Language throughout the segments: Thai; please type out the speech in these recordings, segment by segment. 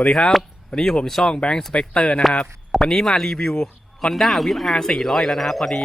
สวัสดีครับ วันนี้อยู่ผมช่อง Bank Spectre นะครับ วันนี้มารีวิว Honda w i p R 400 แล้วนะครับ พอดี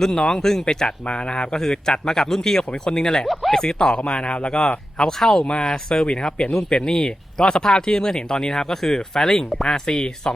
รุ่นน้องเพิ่งไปจัดมานะครับ ก็คือจัดมากับรุ่นพี่กับผมอีกคนนึงนั่นแหละ ไปซื้อต่อเข้ามานะครับ แล้วก็เอาเข้ามาเซอร์วิสนะครับ เปลี่ยนนู่นเปลี่ยนนี่ ก็สภาพที่เมื่อเห็นตอนนี้นะครับ ก็คือ Fairing RC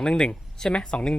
211 ใช่ไหม211สองหนึ่ง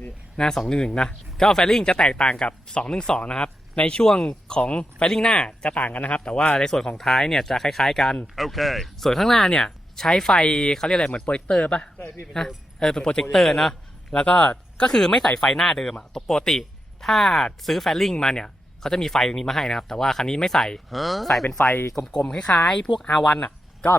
พี่หน้า211 นะ ก็แฟลิงจะแตกต่างกับ 212 นะครับ ในช่วงของแฟลิงหน้าจะต่างกันนะครับ แต่ว่าในส่วนของท้ายเนี่ยจะคล้าย ๆ กัน Okay. ส่วนข้างหน้าเนี่ย ใช้ไฟเขาเรียกอะไรเหมือนโปรเจคเตอร์ป่ะใช่พี่เป็นฮะตัว เออเป็นโปรเจคเตอร์เนอะแล้วก็ก็คือไม่ใส่ไฟหน้าเดิมอะปกติ ถ้าซื้อแฟลิงมาเนี่ยเขาจะมีไฟตรงนี้มาให้นะครับ แต่ว่าคันนี้ไม่ใส่ Huh? ใส่เป็นไฟกลมๆคล้ายๆพวก R1 อะ ก็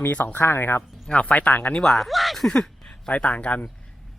มีสองข้างเลยครับอ้าวไฟต่างกันนี่หว่า ไฟต่างกัน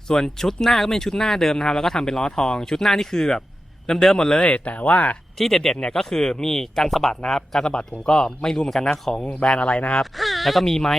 ส่วนชุดหน้าก็เป็นชุดหน้าเดิมนะครับแล้วก็ทำเป็นล้อทอง ชุดหน้านี่คือแบบเดิมๆหมดเลย แต่ว่าที่เด็ดๆเนี่ยก็คือมีการสะบัดนะครับการสะบัดผมก็ไม่รู้เหมือนกันนะของแบรนด์อะไรนะครับ แล้วก็มีไม้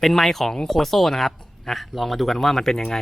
เป็นไม้ของโคโซนะครับอะลองมาดูกันว่ามันเป็นยังไง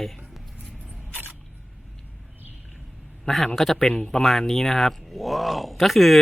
นะฮะมันก็จะเป็นประมาณนี้นะครับ Whoa. ก็คือ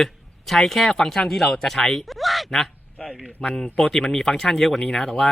ใช้แค่ฟังก์ชันที่เราจะใช้นะใช่พี่มันปกติมันมีฟังก์ชันเยอะกว่านี้นะ แต่ว่า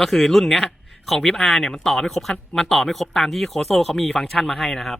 ก็คือรุ่นเนี้ยของ v i p R เนี่ยมันต่อไม่ครบขั้นมันต่อไม่ครบตามที่โคโซเขามีฟังก์ชันมาให้นะครับ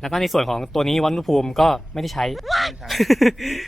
แล้วก็ในส่วนของตัวนี้วัดอุณหภูมิก็ไม่ได้ใช้ไม่ใช่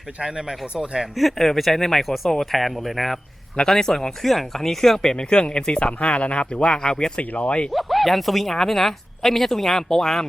ไปใช้ในไมโครโซแทน เออ ไปใช้ในไมโครโซแทนหมดเลยนะครับ แล้วก็ในส่วนของเครื่องคราวนี้เครื่องเปลี่ยนเป็นเครื่อง NC 3 5แล้วนะครับ หรือว่า RVS 400 ยันสวิงอาร์มด้วยนะ เอ้ยไม่ใช่สวิงอาร์มโปรอาร์ม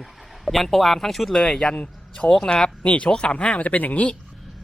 ยันโปรอาร์มทั้งชุดเลย ยันโชคนะครับ นี่โชค35 มันจะเป็นอย่างนี้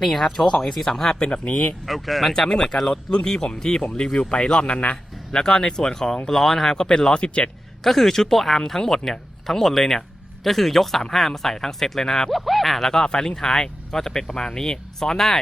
นี่นะครับโชคของ NC 3 5เป็นแบบนี้ Okay. มันจะไม่เหมือนกับรถรุ่นพี่ผมที่ผมรีวิวไปรอบนั้นนะ แล้วก็ในส่วนของล้อนะครับก็เป็นล้อ 17 ก็คือชุดโปรอาร์มทั้งหมดเนี่ยทั้งหมดเลยเนี่ยก็คือยก 35 มาใส่ทั้งเซตเลยนะครับ อ่า แล้วก็แฟลิงท้ายก็จะเป็นประมาณนี้ ซ้อนได้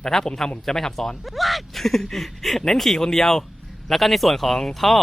แต่ถ้าผมทำผมจะไม่ทำซ้อน เน้นขี่คนเดียว แล้วก็ในส่วนของท่อ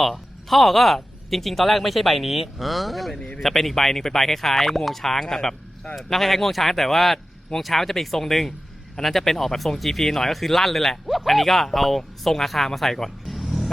ท่อก็จริง ๆ ตอนแรกไม่ใช่ใบนี้ไม่ใช่ Huh? ใบนี้พี่จะเป็นอีกใบหนึ่งเป็นใบคล้ายๆงวงช้างแต่แบบใช่หน้าคล้ายๆงวงช้าง แต่ว่างวงช้างจะเป็นอีกทรงหนึ่งอันนั้นจะเป็นออกแบบทรง GP หน่อยก็คือลั่นเลยแหละ อันนี้ก็เอาทรงอาคามาใส่ก่อน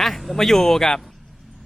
นะแล้วมาอยู่กับ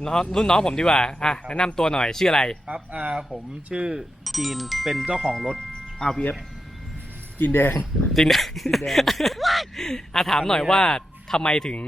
น้องรุ่นน้องผมดีกว่า อะแนะนำตัวหน่อยชื่ออะไร ครับ อ่า ผมชื่อจีนเป็นเจ้าของรถ RVF จีนแดงจริงจีนแดง อะถามหน่อยว่าทำไมถึง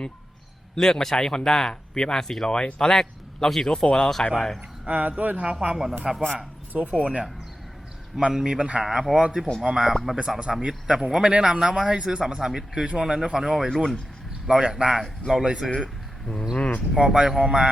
เลือกมาใช้ Honda VFR 400 ตอนแรกเราขี่ตัวโฟแล้วเราขายไป อ่าด้วยเท้าความก่อนนะครับว่าโซโฟนเนี่ย มันมีปัญหา เพราะว่าที่ผมเอามามันเป็นสามภาษามิตร แต่ผมก็ไม่แนะนำนะว่าให้ซื้อสามภาษามิตรคือช่วงนั้นด้วยความที่ว่าวัยรุ่น เราอยากได้เราเลยซื้อ อืม พอไปพอมา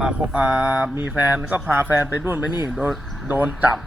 มาพบอ่ามีแฟนก็พาแฟนไปนู่นไปนี่โดนโดนจับ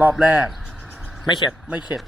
รอบแรก ไม่เข็ด ไม่เข็ด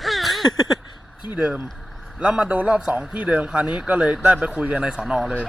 ที่เดิม แล้วมาโดนรอบสองที่เดิมคราวนี้ก็เลยได้ไปคุยกันในสอนอเลย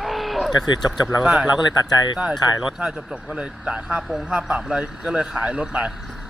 ก็คือจบๆเราก็ใช่ เราก็เลยตัดใจใช่ขายรถ ใช่จบจบๆก็เลยจ่ายค่าปงค่าปรับอะไรก็เลยขายรถไป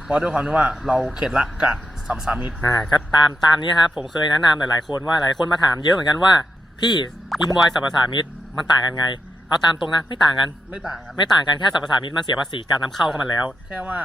เพราะด้วยความที่ว่าเราเข็ดละกะสามสามิตร อ่าก็ตามตามนี้ครับ ผมเคยแนะนำหลายๆคนว่าหลายคนมาถามเยอะเหมือนกันว่า พี่อินวอยสัมปทานมิตรมันต่างกันไง เอาตามตรงนะไม่ต่างกัน ไม่ต่างกันไม่ต่างกันแค่สัมปทานมิตรมันเสียภาษีการนำเข้าเข้ามาแล้ว แค่ว่า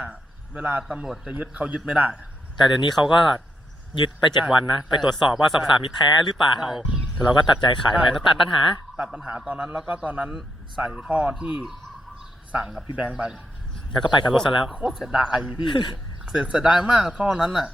เวลาตำรวจจะยึดเขายึดไม่ได้ แต่เดี๋ยวนี้เขาก็ ยึดไปเจ็ดใช่วันนะใช่ไปตรวจสอบว่าสัมปทานมิตรแท้หรือเปล่าใช่แต่เราก็ตัดใจขายไปใช่แล้วตัดปัญหา ตัดปัญหาตอนนั้นแล้วก็ตอนนั้นใส่ท่อที่สั่งกับพี่แบงค์ไป แล้วก็ไปกับรถซะแล้วโคตรเสียดายพี่เสียเสียดายมากท่อนั้นน่ะ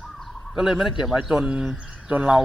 ก็เลยไม่ได้เก็บไว้จนจนเรา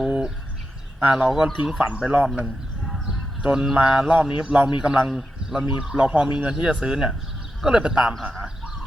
อ่า เราก็ทิ้งฝันไปรอบหนึ่งจนมารอบนี้เรามีกำลังเรามีเราพอมีเงินที่จะซื้อเนี่ย ก็เลยไปตามหา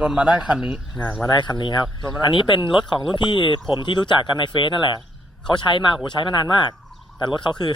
จนมาได้คันนี้ อ่ามาได้คันนี้ครับ จนมาได้อันนี้เป็นรถของรุ่นพี่ผมที่รู้จักกันในเฟซนั่นแหละ เขาใช้มาโหใช้มานานมาก แต่รถเขาคือ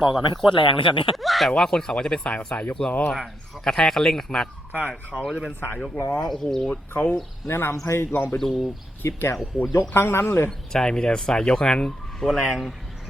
บอกก่อนแม่งโคตรแรงเลยคันนี้ แต่ว่าคนขับก็จะเป็นสายสายยกล้อ ใช่กระแทกคันเร่งหนักใช่เขาจะเป็นสายยกล้อโอ้โหเขาแนะนำให้ลองไปดูคลิปแกโอ้โหยกทั้งนั้นเลย ๆ ใช่ มีแต่สายยกทั้งนั้น ตัวแรง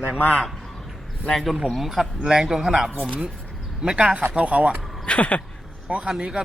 แรงมาก แรงจนผมขัดแรงจนขนาดผม ไม่กล้าขับเท่าเขาอะ่ะ เพราะคันนี้ก็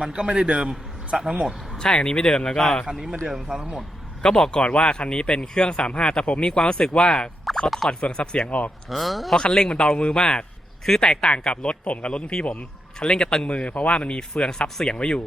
มันก็ไม่ได้เดิม ซะทั้งหมดใช่คันนี้ไม่เดิมแล้วก็ใช่คันนี้มาเดิมซะทั้งหมด ก็บอกก่อนว่าคันนี้เป็นเครื่อง 35 แต่ผมมีความรู้สึกว่าเขาถอดเฟืองซับเสียงออก Huh? เพราะคันเร่งมันเบามือมาก คือแตกต่างกับรถผมกับรถพี่ผม คันเร่งจะตึงมือเพราะว่ามันมีเฟืองซับเสียงไว้อยู่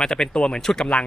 มันจะเป็นตัวเหมือนชุดกำลัง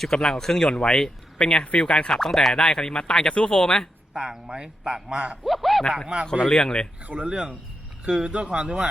ชุดกำลังของเครื่องยนต์ไว้ เป็นไงฟิลการขับตั้งแต่ได้คันนี้มาต่างจากซูเปอร์โฟร์ไหมต่างไหมต่างมาก นะต่างมาก คนละเรื่องเลย คนละเรื่อง คือด้วยความที่ว่า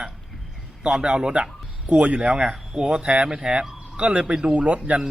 ตอนไปเอารถอะ่ะกลัวอยู่แล้วไง กลัวว่าแท้ไม่แท้ ก็เลยไปดูรถยัน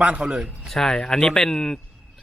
บ้านเขาเลย ใช่ อันนี้จนเป็น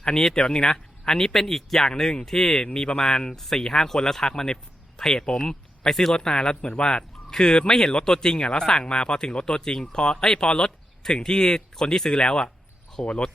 อันนี้เดี๋ยวแป๊บนึงนะ อันนี้เป็นอีกอย่างหนึ่งที่มีประมาณ4ี่ห้าคนแล้วทักมาในเพจผม ไปซื้อรถมาแล้วเหมือนว่า คือไม่เห็นรถตัวจริงอะแล้วใช่สั่งมาพอถึงรถตัวจริง พอเอ้ยพอรถถึงที่คนที่ซื้อแล้วอะ โหรถ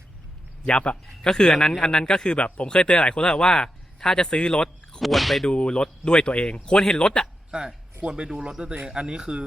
ยับอะ ก็คืออันนั้นอันนั้นก็คือแบบผมเคยเตือนหลายคนแล้วว่า ถ้าจะซื้อรถควรไปดูรถด้วยตัวเอง ควรเห็นรถอะใช่ควรไปดูรถด้วยตัวเอง อันนี้คือ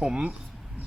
ผม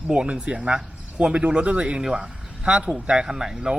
บวกหนึ่งเสียงนะ ควรไปดูรถด้วยตัวเองดีกว่า ถ้าถูกใจคันไหนแล้ว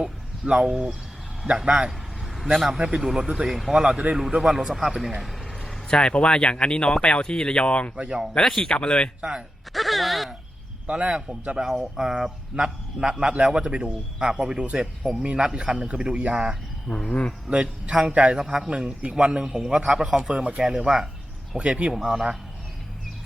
เราอยากได้ แนะนำให้ไปดูรถด้วยตัวเอง เพราะว่าเราจะได้รู้ด้วยว่ารถสภาพเป็นยังไง ใช่เพราะว่าอย่างอันนี้น้องไปเอาที่ระยอง ระยอง แล้วก็ขี่กลับมาเลย ใช่เพราะว่าตอนแรกผมจะไปเอาเอ่อนัดนัดนัดแล้วว่าจะไปดู อ่าพอไปดูเสร็จ ผมมีนัดอีกคันหนึ่งคือไปดู ER อืมเลยช่างใจสักพักหนึ่งอีกวันหนึ่งผมก็ทักไปคอนเฟิร์มกับแกเลยว่า โอเคพี่ผมเอานะ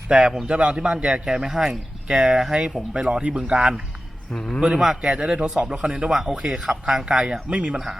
แต่ผมจะไปเอาที่บ้านแกแกไม่ให้ แกให้ผมไปรอที่บึงการ อืม เพื่อที่ว่าแกจะได้ทดสอบรถคันนี้ด้วยว่าโอเคขับทางไกลอะไม่มีปัญหา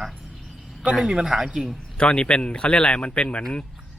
ก็ไม่มีปัญหาจริง ก็อันนี้เป็นเขาเรียกอะไรมันเป็นเหมือน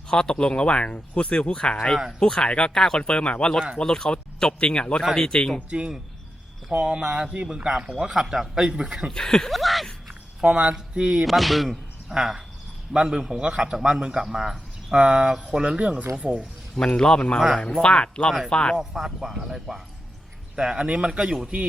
ข้อตกลงระหว่างผู้ซื้อผู้ขาย ใช่ผู้ขายก็กล้าคอนเฟิร์มอะว่ารถใช่ ว่ารถเขาจบจริงอะรถเขาดีจริงจบจริง พอมาที่บึงการผมก็ขับจากเอ้ยบึงการพอมาที่บ้านบึง อ่า บ้านบึงผมก็ขับจากบ้านบึงกลับมาอ่าคนละเรื่องกับโซโฟมันรอบมันมาไวมันฟาดรอบมันฟาดใช่รอบฟาดกว่าอะไรกว่า แต่อันนี้มันก็อยู่ที่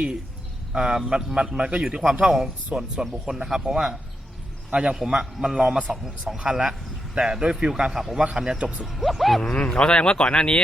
อ่ามันมันมันก็อยู่ที่ความชอบของส่วนส่วนบุคคลนะครับ เพราะว่าอ่าอย่างผมอะมันรอมาสองสองคันแล้ว แต่ด้วยฟิลการขับผมว่าคันเนี้ยจบสุดอืมเราแสดงว่าก่อนหน้านี้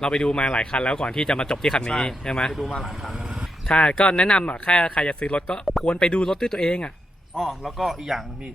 เราไปดูมาหลายคันแล้วก่อนที่จะมาจบที่คันนี้ใช่ไหมไปดูมาหลายคันแล้วถ้าก็แนะนำอะแค่ใครจะซื้อรถก็ควรไปดูรถด้วยตัวเองอะ อ๋อแล้วก็อีกอย่างหนึ่งพี่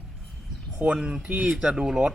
คนที่จะดูรถ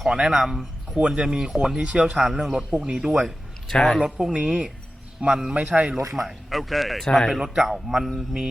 ขอแนะนำควรจะมีคนที่เชี่ยวชาญเรื่องรถพวกนี้ด้วยเพใช่ราะรถพวกนี้ มันไม่ใช่รถใหม่ Okay. ใช่ มันเป็นรถเก่า มันมี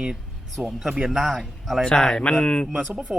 สวมทะเบียนได้อะไรใช่ได้มัน เหมือนซูเปอร์โฟ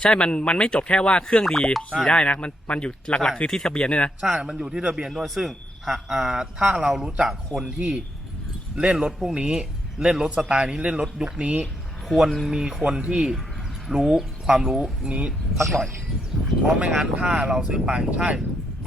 ใช่ มัน มันไม่จบแค่ว่าเครื่องดีขี่ใช่ได้นะ มัน มันอยู่หลักใช่ ๆ คือที่ทะเบียนเนี่ยนะ ใช่ มันอยู่ที่ทะเบียนด้วย ซึ่งหาอ่าถ้าเรารู้จักคนที่เล่นรถพวกนี้ เล่นรถสไตล์นี้ เล่นรถยุคนี้ ควรมีคนที่รู้ความรู้นี้สักหน่อย เพราะไม่งั้นถ้าเราซื้อไปใช่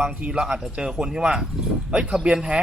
บางทีเราอาจจะเจอคนที่ว่า เอ้ย ทะเบียนแท้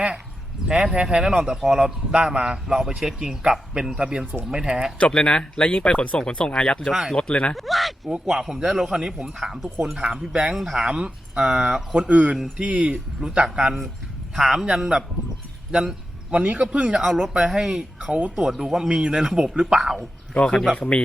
แท้แท้แท้แน่นอนแต่พอเราได้มา เราเอาไปเช็คจริงกลับเป็นทะเบียนสวมไม่แท้ จบเลยนะ แล้วยิ่งไปขนส่งขนส่งอายัดรถใช่ รถเลยนะ โอ้กว่าผมจะได้รถคันนี้ผมถามทุกคนถามพี่แบงค์ถามอ่าคนอื่นที่รู้จักกันถามยันแบบยันวันนี้ก็เพิ่งจะเอารถไปให้เขาตรวจดูว่ามีอยู่ในระบบหรือเปล่า ก็คันคือแบนี้บก็มี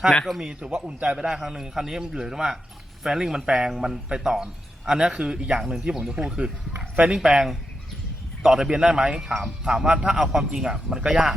ใช่นะ ก็มีถือว่าอุ่นใจไปได้ครั้งหนึ่งคันนี้มันเหลือที่ว่าแฟนลิงมันแปลงมันไปต่ออันนี้คืออีกอย่างหนึ่งที่ผมจะพูดคือแฟนลิงแปลง ต่อทะเบียนได้ไหมถามถามว่าถ้าเอาความจริงอะมันก็ยาก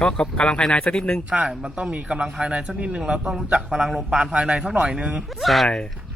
ก็กำลังภายในสักนิดนึง ใช่ มันต้องมีกำลังภายในสักนิดนึงเราต้องรู้จักพลังลมปราณภายในสักหน่อยนึง ใช่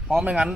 เพราะไม่งั้น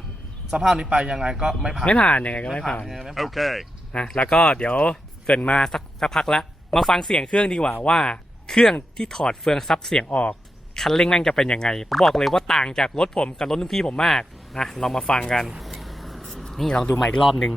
สภาพนี้ไปยังไงก็ไม่ผ่านไม่ผ่านยังไงก็ไม่ผ่านยังไงไม่ผ่าน Okay. นะแล้วก็เดี๋ยวเกรินมาสักสักพักละมาฟังเสียงเครื่องดีกว่าว่า เครื่องที่ถอดเฟืองซับเสียงออกคันเร่งแม่งจะเป็นยังไงผมบอกเลยว่าต่างจากรถผมกับรถรุ่นพี่ผมมากนะลองมาฟังกัน นี่ลองดูใหม่อีกรอบหนึ่ง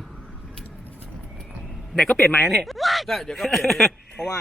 เดี๋ยวก็เปลี่ยนไม้แล้วเนี่ย ใช่เดี๋ยวก็เปลี่ยนเลยเพราะว่า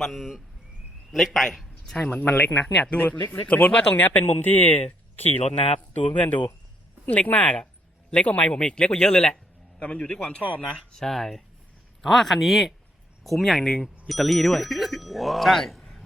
มันเล็กไป ใช่ มันมันเล็กนะ เนี่ยดู เล็กเล็กเล็ก สมมติว่าตรงเนี้ยเป็นมุมที่ขี่รถนะครับ ดูเพื่อนๆดูเล็กมากอะเล็กกว่าไม้ผมอีก เล็กกว่าเยอะเลยแหละ แต่มันอยู่ที่ความชอบนะ ใช่ อ๋อ คันนี้คุ้มอย่างหนึ่งอิตาลีด้วย ใช่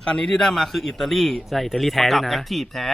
คันนี้ที่ได้มาคืออิตาลีใช่ อิตาลีแท้ด้วยแอนะ คทีฟแท้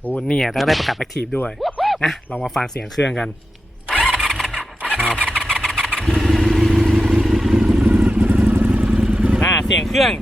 โอ้เนี่ยต้องได้ประกับแอคทีฟด้วย นะ ลองมาฟังเสียงเครื่องกันเอาอ่าเสี ยงเครื่อง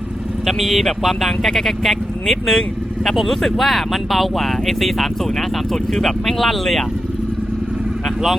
จะมีแบบความดังแก๊กแก๊กแก๊กนิดนึง แต่ผมรู้สึกว่ามันเบากว่า NC 3 0นะ30คือแบบแม่งลั่นเลยอะอะลอง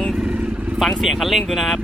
ฟังเสียงคันเร่งดูนะครับ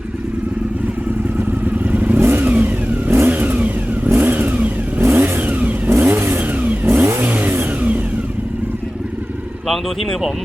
ลองดูที่มือผม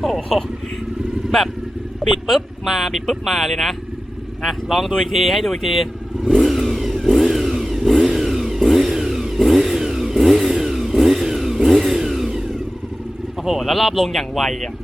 โอ้โหแบบบิดปุ๊บ มาบิดปุ๊บมาเลยนะอะลองดูอีกทีให้ดูอีกทีโอ้โหแล้วรอบลงอย่างไวอะ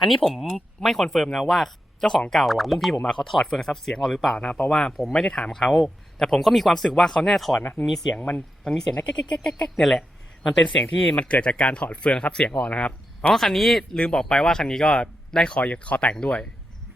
อันนี้ผมไม่คอนเฟิร์มนะว่าเจ้าของเก่าอะรุ่นพี่ผมมาเขาถอดเฟืองซับเสียงออกหรือเปล่านะเพราะว่าผมไม่ได้ถามเขาแต่ผมก็มีความรู้สึกว่าเขาแน่ถอดนะมีเสียงมันมันมีเสียงแก๊กแก๊กแก๊กเนี่ยแหละมันเป็นเสียงที่มันเกิดจากการถอดเฟืองซับเสียงออกนะครับอ๋อคันนี้ลืมบอกไปว่าคันนี้ก็ได้คอคอแต่งด้วย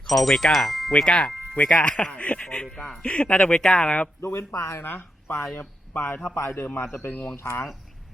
คอเวก้าเวก้าเวก้าใช่โอเวก้าน่าจะเวก้านะครับยกเว้นปลายนะปลายปลายถ้าปลายเดิมมาจะเป็นงวงช้าง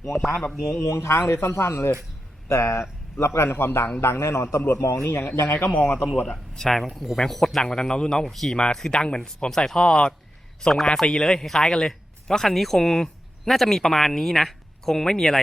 งวงช้างแบบงวงงวงช้างเลยสั้น ๆ เลย แต่รับประกันในความดังดังแน่นอนตำรวจมองนี่ยังยังไงก็มองอะตำรวจอะใช่มันโอ้โหแม่งโคตรดังกว่านั้นน้องรุ่นน้องผมขี่มาคือดังเหมือนผมใส่ท่อส่ง RC เลยคล้ายๆกันเลยก็คันนี้คงน่าจะมีประมาณนี้นะ คงไม่มีอะไร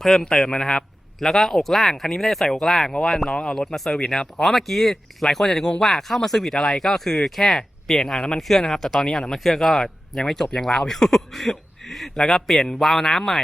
เพิ่มเติมนะครับ แล้วก็อกล่างคันนี้ไม่ได้ใส่อกล่างเพราะว่าน้องเอารถมาเซอร์วิสนะครับอ๋อเมื่อกี้หลายคนอาจจะงงว่าเข้ามาเซอร์วิสอะไรก็คือแค่เปลี่ยนอ่างน้ำมันเครื่องนะครับ แต่ตอนนี้อ่างน้ำมันเครื่องก็ยังไม่จบยังร้าวอยู่ แล้วก็เปลี่ยนวาล์วน้ำใหม่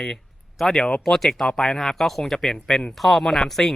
ก็เดี๋ยวโปรเจกต์ต่อไปนะครับ ก็คงจะเปลี่ยนเป็นท่อม้อน้ำซิ่ง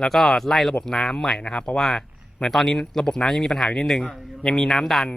แล้วก็ไล่ระบบน้ำใหม่นะครับ เพราะว่าเหมือนตอนนี้ระบบน้ำยังมีปัญหาอยู่นิดนึง ยังมีน้ำดัน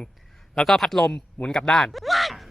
แล้วก็พัดลมหมุนกลับด้าน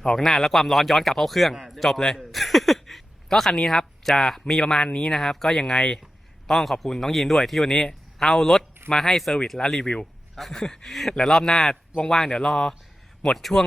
ออกหน้าแล้วความร้อนย้อนกลับเข้าเครื่องจบเลย ก็คันนี้นะครับจะมีประมาณนี้นะครับ ก็ยังไงต้องขอบคุณน้องยินด้วยที่วันนี้ เอารถมาให้เซอร์วิสและรีวิวครับแล้วรอบหน้าว่างๆเดี๋ยวรอหมดช่วง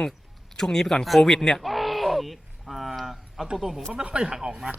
ช่วงนี้ไปก่อนโควิด เนี่ยตอนนี้อ่าเอาตัวตรงผมก็ไม่ค่อยอยากออกนะ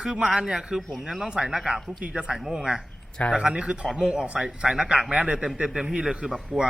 คือมาเนี่ยคือผมยังต้องใส่หน้ากากทุกทีจะใส่โม่งไงใช่แต่ครั้นี้คือถอดโม่งออกใส่ใส่หน้ากากแมสเลยเต็มเต็มเต็มที่เลยคือแบบกลัว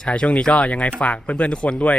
ใช่ช่วงนี้ก็ยังไงฝากเพื่อนๆทุกคนด้วย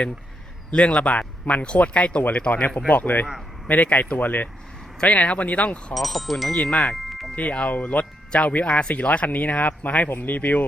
เรื่องระบาดมันโคตรใกล้ตัวเลยตอนเนี้ยผมบอกเลย ไม่ได้ไกลตัวเลย ก็ยังไงครับวันนี้ต้องขอขอบคุณน้องยินมาก ที่เอารถเจ้าวิวอาร์400 คันนี้นะครับ มาให้ผมรีวิว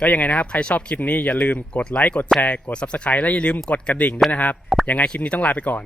ก็ยังไงนะครับ ใครชอบคลิปนี้อย่าลืมกดไลค์กดแชร์กด Subscribe และอย่าลืมกดกระดิ่งด้วยนะครับ ยังไงคลิปนี้ต้องลาไปก่อน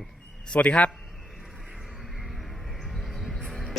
สวัสดีครับ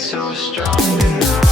So strong enough